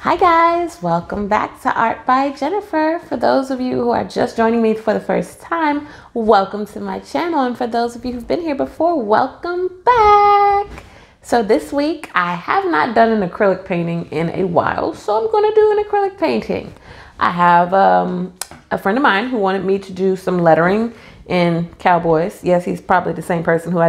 Hi guys, welcome back to Art by Jenniffer. For those of you who are just joining me for the first time, welcome to my channel. And for those of you who've been here before, welcome back. So this week I have not done an acrylic painting in a while, so I'm gonna do an acrylic painting. I have um, a friend of mine who wanted me to do some lettering in Cowboys. Yes, he's probably the same person who I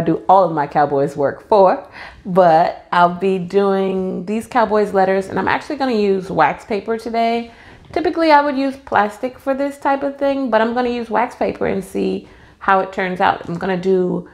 do all of my Cowboys work for, but I'll be doing these Cowboys letters and I'm actually gonna use wax paper today. Typically I would use plastic for this type of thing, but I'm gonna use wax paper and see how it turns out. I'm gonna do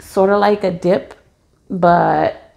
sort of like a dip, but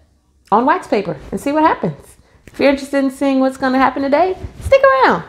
on wax paper and see what happens. If you're interested in seeing what's gonna happen today, stick around.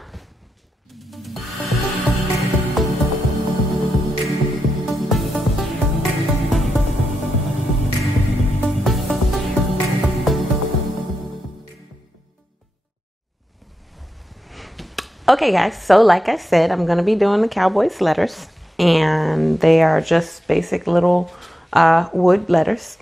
Okay guys, so like I said, I'm gonna be doing the Cowboys letters and they are just basic little uh, wood letters.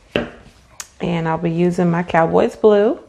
And I'll be using my Cowboys blue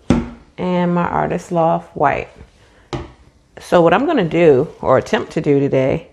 and my Artist Loft white. So what I'm gonna do or attempt to do today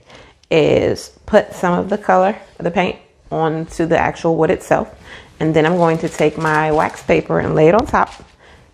is put some of the color of the paint onto the actual wood itself. And then I'm going to take my wax paper and lay it on top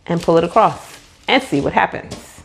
and pull it across and see what happens.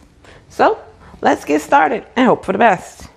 So let's get started and hope for the best.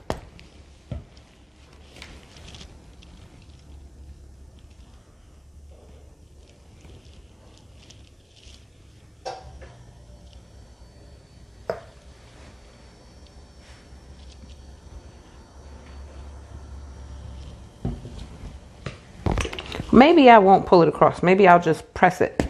Maybe I won't pull it across. Maybe I'll just press it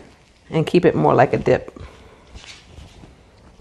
and keep it more like a dip.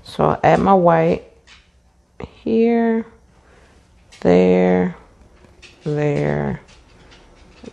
So I'll add my white here, there, there,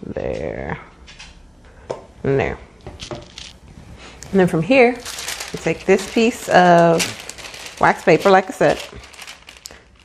there, and there. And then from here, you take this piece of wax paper, like I said,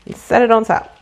and set it on top.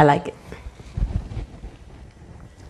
I like it.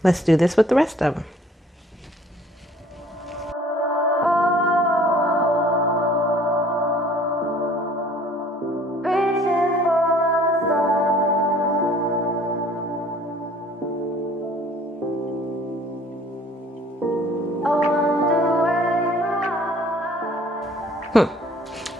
Let's do this with the rest of them.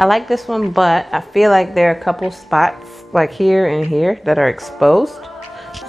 I like this one, but I feel like there are a couple spots like here and here that are exposed.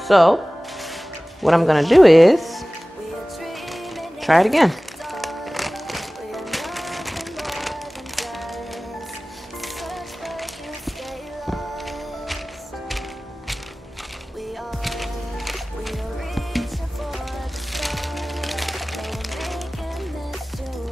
So what I'm gonna do is try it again.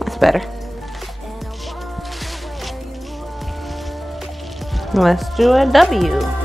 It's better. Let's do a W.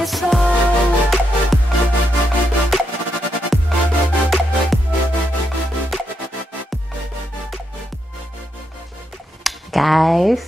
Guys,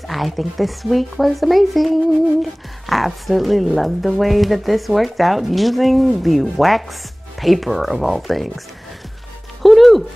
I think this week was amazing. I absolutely love the way that this worked out using the wax paper of all things. Who knew?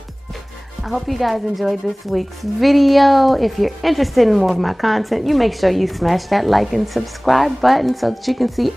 I hope you guys enjoyed this week's video. If you're interested in more of my content, you make sure you smash that like and subscribe button so that you can see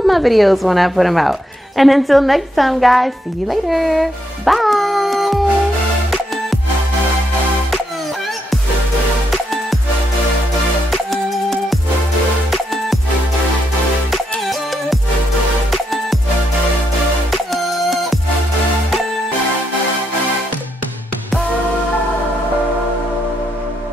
of my videos when I put them out. And until next time, guys, see you later. Bye.